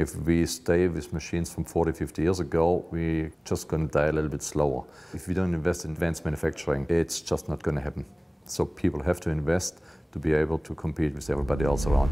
If we stay with machines from 40, 50 years ago, we're just going to die a little bit slower. If we don't invest in advanced manufacturing, it's just not going to happen. So people have to invest to be able to compete with everybody else around.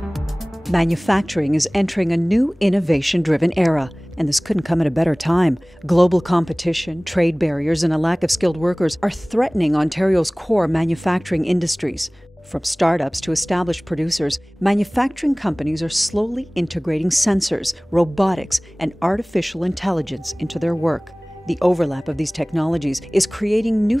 Manufacturing is entering a new innovation driven era, and this couldn't come at a better time. Global competition, trade barriers, and a lack of skilled workers are threatening Ontario's core manufacturing industries. From startups to established producers, manufacturing companies are slowly integrating sensors, robotics, and artificial intelligence into their work. The overlap of these technologies is creating new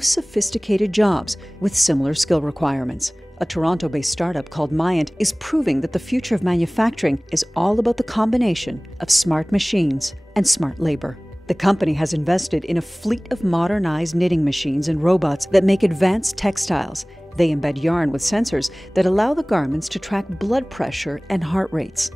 sophisticated jobs with similar skill requirements. A Toronto based startup called Myant is proving that the future of manufacturing is all about the combination of smart machines and smart labor. The company has invested in a fleet of modernized knitting machines and robots that make advanced textiles. They embed yarn with sensors that allow the garments to track blood pressure and heart rates.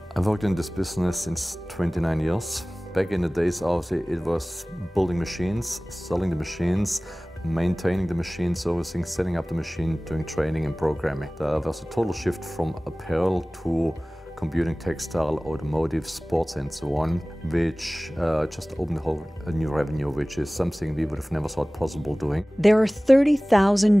I've worked in this business since 29 years. Back in the days, obviously, it was building machines, selling the machines, maintaining the machine, servicing, setting up the machine, doing training and programming. There was a total shift from apparel to computing, textile, automotive, sports and so on, which uh, just opened a whole a new revenue, which is something we would have never thought possible doing. There are 30,000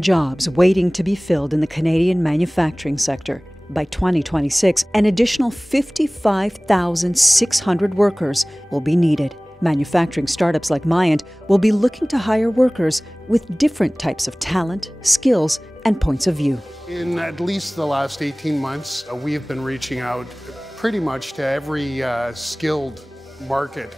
jobs waiting to be filled in the Canadian manufacturing sector. By 2026, an additional 55,600 workers will be needed. Manufacturing startups like Myant will be looking to hire workers with different types of talent, skills, and points of view. In at least the last 18 months, uh, we have been reaching out pretty much to every uh, skilled market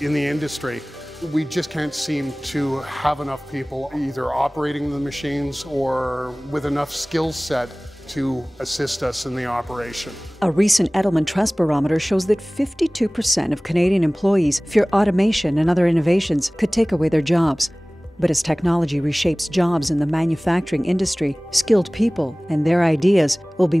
in the industry. We just can't seem to have enough people either operating the machines or with enough skill set to assist us in the operation. A recent Edelman Trust Barometer shows that 52% of Canadian employees fear automation and other innovations could take away their jobs. But as technology reshapes jobs in the manufacturing industry, skilled people and their ideas will be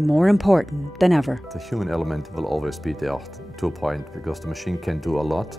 more important than ever. The human element will always be there to a point because the machine can do a lot.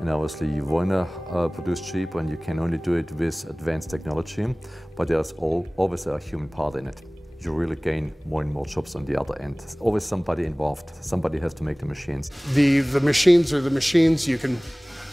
And obviously you want to uh, produce cheap and you can only do it with advanced technology, but there's all, always a human part in it you really gain more and more jobs on the other end. There's always somebody involved. Somebody has to make the machines. The, the machines are the machines. You can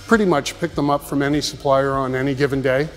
pretty much pick them up from any supplier on any given day.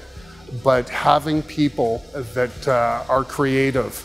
But having people that uh, are creative,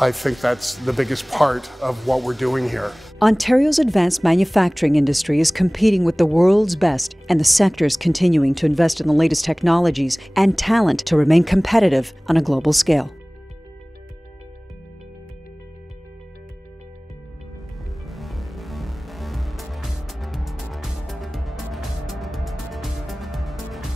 I think that's the biggest part of what we're doing here. Ontario's advanced manufacturing industry is competing with the world's best, and the sector is continuing to invest in the latest technologies and talent to remain competitive on a global scale.